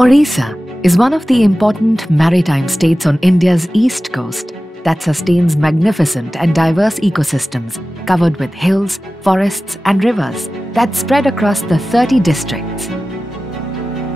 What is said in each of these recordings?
Odisha is one of the important maritime states on India's east coast that sustains magnificent and diverse ecosystems covered with hills, forests, and rivers that spread across the 30 districts.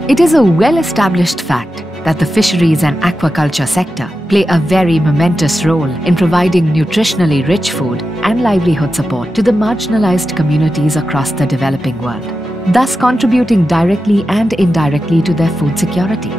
It is a well established fact that the fisheries and aquaculture sector play a very momentous role in providing nutritionally rich food and livelihood support to the marginalized communities across the developing world, thus contributing directly and indirectly to their food security.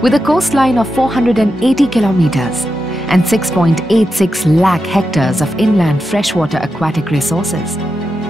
With a coastline of 480 kilometers and 6.86 lakh hectares of inland freshwater aquatic resources,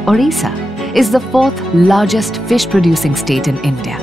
Odisha is the fourth largest fish producing state in India.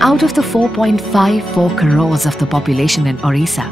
Out of the 4.54 crores of the population in Odisha,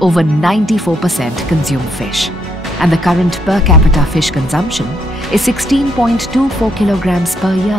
over 94% consume fish, and the current per capita fish consumption is 16.24 kilograms per year.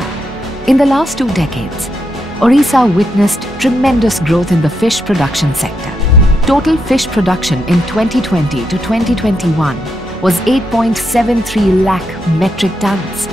In the last two decades, Odisha witnessed tremendous growth in the fish production sector. Total fish production in 2020 to 2021 was 8.73 lakh metric tons.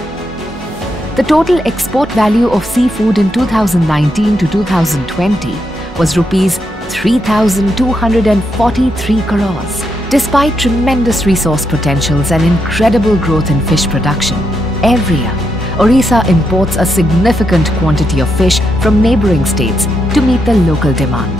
The total export value of seafood in 2019 to 2020 was rupees 3243 crores. Despite tremendous resource potentials and incredible growth in fish production, every year Odisha imports a significant quantity of fish from neighboring states to meet the local demand.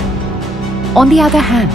On the other hand,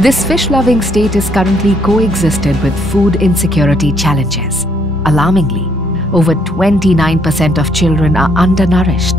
this fish-loving state is currently coexisted with food insecurity challenges. Alarmingly, over 29% of children are undernourished.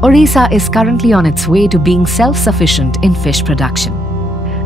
Odisha is currently on its way to being self-sufficient in fish production.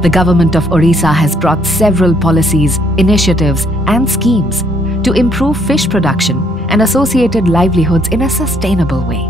The government of Odisha has brought several policies, initiatives and schemes to improve fish production and associated livelihoods in a sustainable way.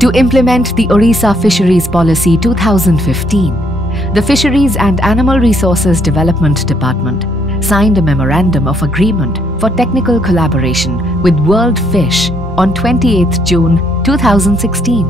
To implement the Odisha Fisheries Policy 2015, the Fisheries and Animal Resources Development Department signed a memorandum of agreement for technical collaboration with World Fish on 28 June 2016.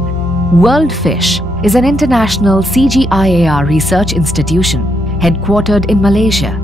WorldFish is an international CGIAR research institution headquartered in Malaysia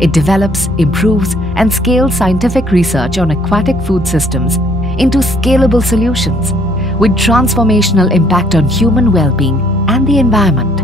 it develops, improves, and scales scientific research on aquatic food systems into scalable solutions with transformational impact on human well-being and the environment.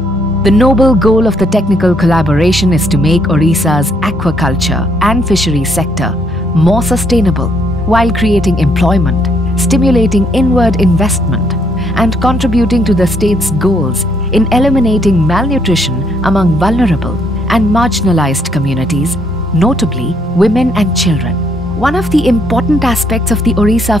The noble goal of the technical collaboration is to make Odisha's aquaculture and fisheries sector more sustainable while creating employment, stimulating inward investment, and contributing to the state's goals in eliminating malnutrition among vulnerable and marginalized communities, notably women and children. One of the important aspects of the Odisha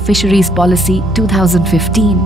Fisheries Policy 2015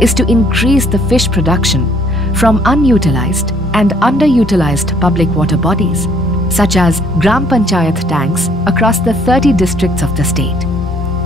is to increase the fish production from unutilized and underutilized public water bodies, such as Gram Panchayat tanks across the 30 districts of the state.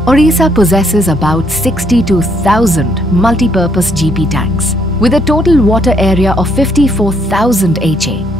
Odisha possesses about 62,000 multi-purpose GP tanks, with a total water area of 54,000 HA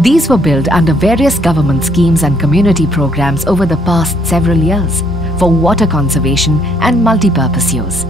these were built under various government schemes and community programs over the past several years for water conservation and multi-purpose use.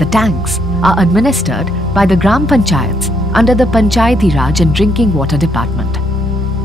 The tanks are administered by the Gram Panchayats under the Panchayati Raj and Drinking Water Department.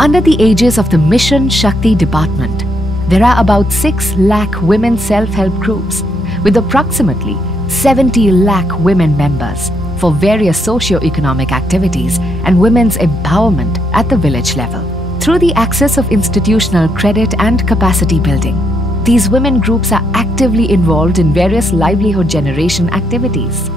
Under the aegis of the Mission Shakti Department, there are about 6 lakh women self-help groups with approximately 70 lakh women members for various socio-economic activities and women's empowerment at the village level. Through the access of institutional credit and capacity building, these women groups are actively involved in various livelihood generation activities.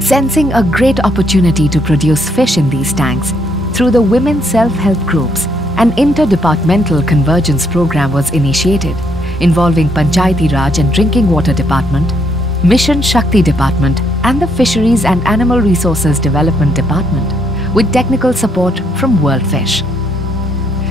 Sensing a great opportunity to produce fish in these tanks, through the Women Self-Help Groups, an interdepartmental convergence program was initiated involving Panchayati Raj and Drinking Water Department, Mission Shakti Department and the Fisheries and Animal Resources Development Department with technical support from WorldFish.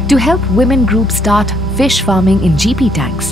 To help women groups start fish farming in GP tanks,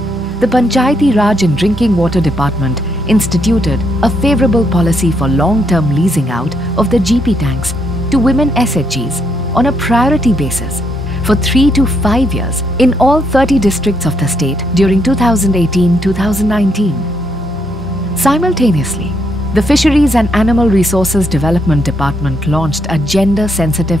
the Panchayati Raj and Drinking Water Department instituted a favorable policy for long-term leasing out of the GP tanks to women SHGs on a priority basis for 3 to 5 years in all 30 districts of the state during 2018-2019. Simultaneously, the Fisheries and Animal Resources Development Department launched a gender-sensitive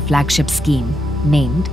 flagship scheme named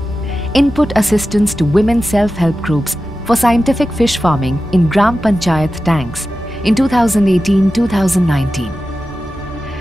Input Assistance to Women Self-Help Groups for Scientific Fish Farming in Gram Panchayat Tanks in 2018-2019.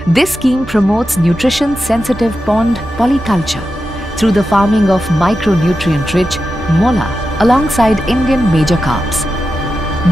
This scheme promotes nutrition-sensitive pond polyculture through the farming of micronutrient-rich mola alongside Indian major carps.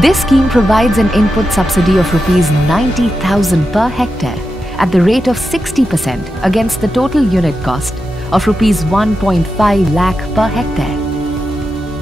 This scheme provides an input subsidy of rupees 90,000 per hectare at the rate of 60% against the total unit cost of rupees 1.5 lakh per hectare.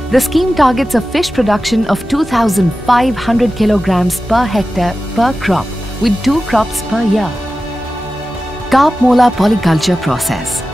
The scheme targets a fish production of 2,500 kilograms per hectare per crop with two crops per year. Carp mola polyculture process.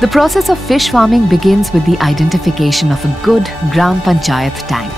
The process of fish farming begins with the identification of a good Gram Panchayat tank,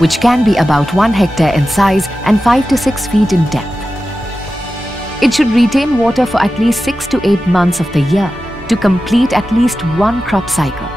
which can be about 1 hectare in size and 5 to 6 feet in depth. It should retain water for at least 6 to 8 months of the year to complete at least one crop cycle.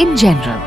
In general,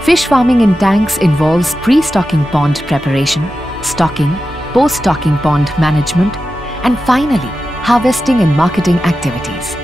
fish farming in tanks involves pre-stocking pond preparation, stocking, post-stocking pond management, and finally, harvesting and marketing activities.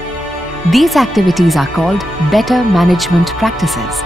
These activities are called better management practices.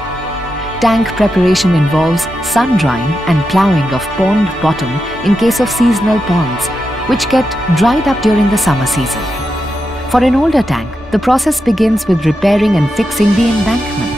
Tank preparation involves sun drying and ploughing of pond bottom in case of seasonal ponds, which get dried up during the summer season. For an older tank, the process begins with repairing and fixing the embankment.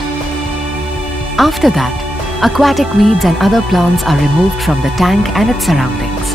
After that, aquatic weeds and other plants are removed from the tank and its surroundings.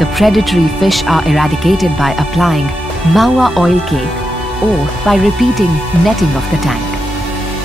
The predatory fish are eradicated by applying Mahua oil cake or by repeating netting of the tank.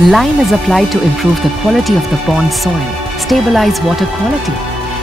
Lime is applied to improve the quality of the pond soil, stabilize water quality,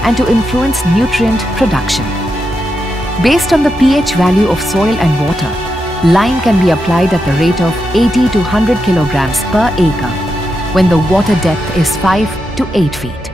and to influence nutrient production. Based on the pH value of soil and water, lime can be applied at the rate of 80 to 100 kilograms per acre when the water depth is 5 to 8 feet.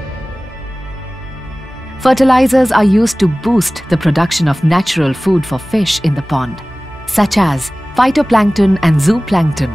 Fertilizers are used to boost the production of natural food for fish in the pond, such as phytoplankton and zooplankton.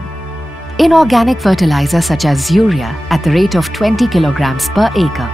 Inorganic fertilizer such as urea at the rate of 20 kilograms per acre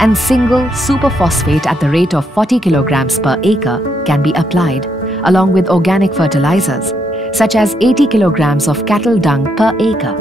and single superphosphate at the rate of 40 kilograms per acre can be applied along with organic fertilizers such as 80 kilograms of cattle dung per acre.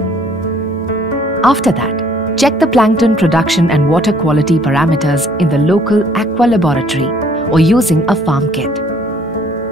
After that, check the plankton production and water quality parameters in the local aqua laboratory or using a farm kit.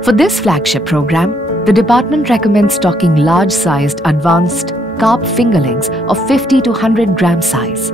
For this flagship program, the department recommends stocking large-sized advanced carp fingerlings of 50 to 100 gram size.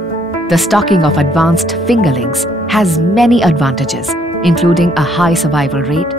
The stocking of advanced fingerlings has many advantages, including a high survival rate,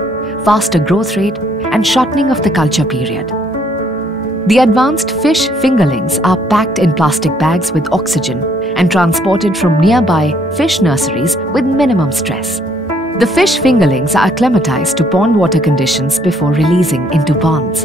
faster growth rate, and shortening of the culture period. The advanced fish fingerlings are packed in plastic bags with oxygen and transported from nearby fish nurseries with minimum stress. The fish fingerlings are acclimatized to pond water conditions before releasing into ponds.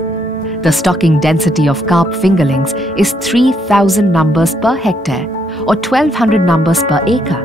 The stocking density of carp fingerlings is 3000 numbers per hectare or 1200 numbers per acre.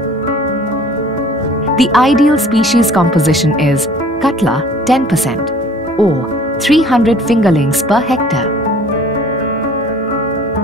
The ideal species composition is Catla 10% or 300 fingerlings per hectare.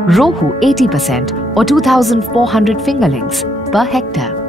Rohu 80% or 2400 fingerlings per hectare.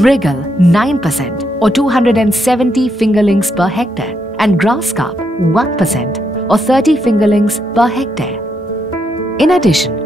Mrigal 9% or 270 fingerlings per hectare and grass carp 1% or 30 fingerlings per hectare. In addition,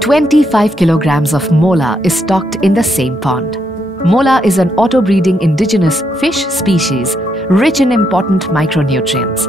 25 kilograms of mola is stocked in the same pond. Mola is an auto-breeding indigenous fish species rich in important micronutrients.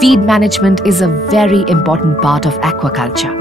Feed management is a very important part of aquaculture.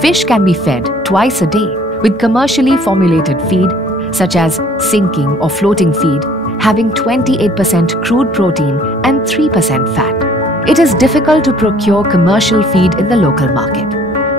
Fish can be fed twice a day with commercially formulated feed such as sinking or floating feed having 28% crude protein and 3% fat. It is difficult to procure commercial feed in the local market.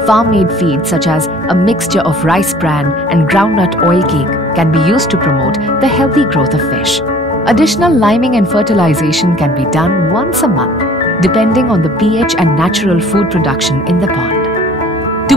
Farm-made feed such as a mixture of rice bran and groundnut oil cake can be used to promote the healthy growth of fish. Additional liming and fertilization can be done once a month, depending on the pH and natural food production in the pond.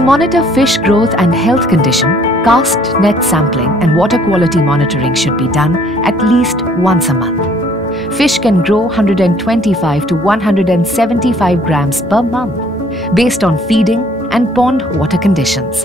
To monitor fish growth and health condition, Cast net sampling and water quality monitoring should be done at least once a month. Fish can grow 125 to 175 grams per month based on feeding and pond water conditions.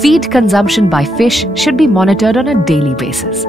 Feed consumption by fish should be monitored on a daily basis.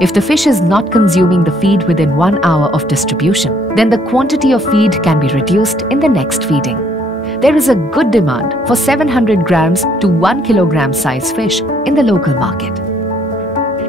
If the fish is not consuming the feed within one hour of distribution, then the quantity of feed can be reduced in the next feeding there is a good demand for 700 grams to 1 kilogram size fish in the local market.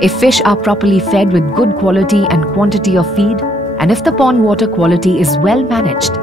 If fish are properly fed with good quality and quantity of feed, And if the pond water quality is well managed,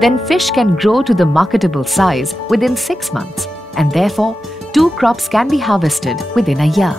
then fish can grow to the marketable size within six months, and therefore, two crops can be harvested within a year.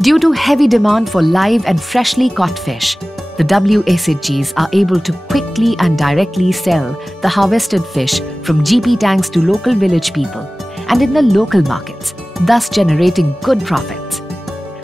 Due to heavy demand for live and freshly caught fish, the WSHGs are able to quickly and directly sell the harvested fish from GP tanks to local village people and in the local markets, thus generating good profits.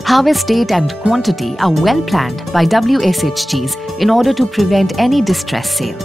Harvest date and quantity are well planned by WSHGs in order to prevent any distress sale.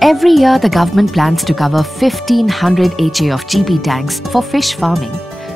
Every year, the government plans to cover 1500 HA of GP tanks for fish farming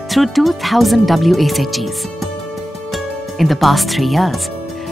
through 2000 WSHGs. In the past three years,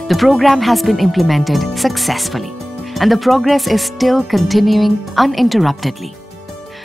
the program has been implemented successfully and the progress is still continuing uninterruptedly.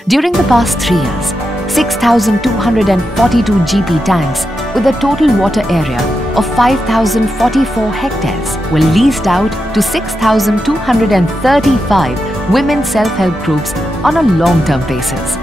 During the past three years, 6,242 GP tanks with a total water area of 5,044 hectares were leased out to 6,235 women self-help groups on a long-term basis.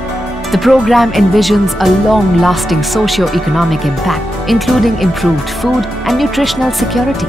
The program envisions a long-lasting socio-economic impact, including improved food and nutritional security,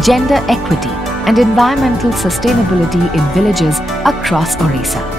gender equity, and environmental sustainability in villages across Odisha.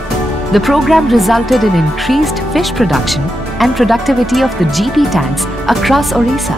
The program resulted in increased fish production and productivity of the GP tanks across Odisha,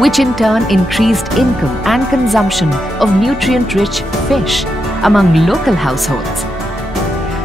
which in turn increased income and consumption of nutrient-rich fish among local households.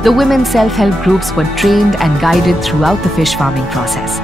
The women self-help groups were trained and guided throughout the fish farming process.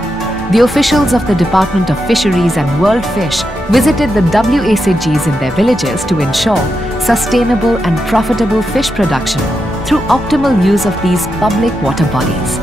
The officials of the Department of Fisheries and WorldFish visited the WSHGs in their villages to ensure sustainable and profitable fish production through optimal use of these public water bodies.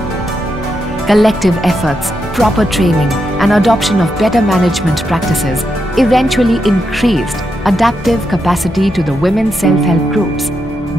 Collective efforts, proper training and adoption of better management practices eventually increased adaptive capacity to the women self-help groups,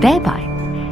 thereby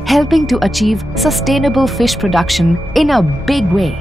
helping to achieve sustainable fish production in a big way.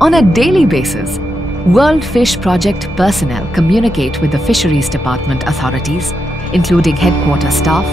On a daily basis, WorldFish Project personnel communicate with the Fisheries Department authorities, including headquarter staff,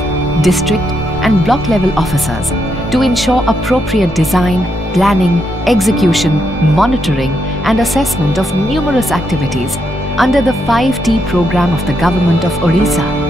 district and block level officers, to ensure appropriate design, planning, execution, monitoring and assessment of numerous activities under the 5T program of the Government of Odisha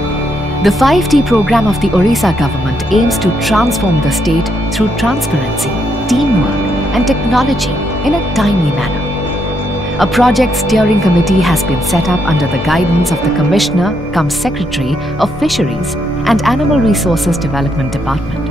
the 5T program of the Odisha government aims to transform the state through transparency, teamwork and technology in a timely manner. A project steering committee has been set up under the guidance of the Commissioner cum Secretary of Fisheries and Animal Resources Development Department,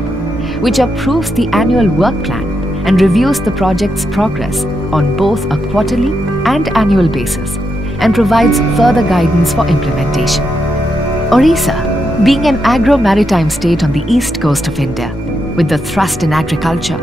which approves the annual work plan and reviews the project's progress on both a quarterly and annual basis and provides further guidance for implementation. Odisha being an agro-maritime state on the east coast of India, with the thrust in agriculture,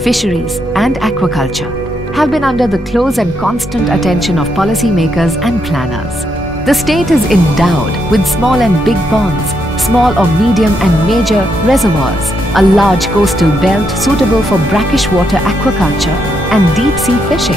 fisheries and aquaculture, have been under the close and constant attention of policymakers and planners. The state is endowed with small and big ponds, small or medium and major reservoirs, a large coastal belt suitable for brackish water aquaculture and deep sea fishing.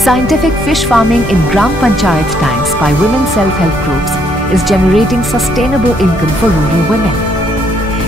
Scientific fish farming in Gram Panchayat tanks by women self-help groups is generating sustainable income for rural women.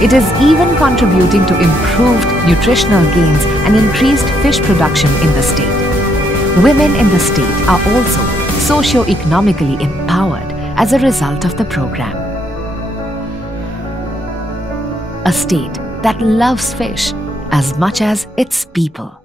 It is even contributing to improved nutritional gains and increased fish production in the state. Women in the state are also socio-economically empowered as a result of the program. A state that loves fish as much as its people.